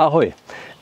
Ahoi,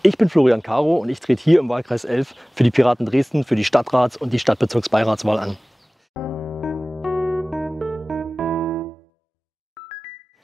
ich bin Florian Caro und ich trete hier im Wahlkreis 11 für die Piraten Dresden für die Stadtrats- und die Stadtbezirksbeiratswahl an.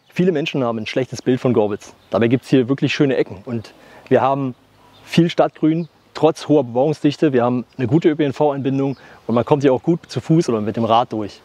Viele Menschen haben ein schlechtes Bild von Gorbitz. Dabei gibt es hier wirklich schöne Ecken und wir haben viel Stadtgrün, trotz hoher Bebauungsdichte. Wir haben eine gute ÖPNV-Anbindung und man kommt hier auch gut zu Fuß oder mit dem Rad durch.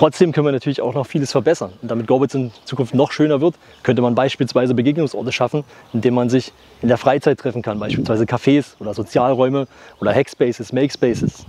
Trotzdem können wir natürlich auch noch vieles verbessern. Und damit Gorbitz in Zukunft noch schöner wird, könnte man beispielsweise Begegnungsorte schaffen, in denen man sich in der Freizeit treffen kann, beispielsweise Cafés oder Sozialräume oder Hackspaces, Makespaces.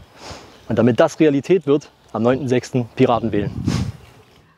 Und damit das Realität wird, am 9.6. Piraten wählen.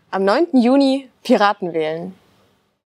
Am 9. Juni Piraten wählen.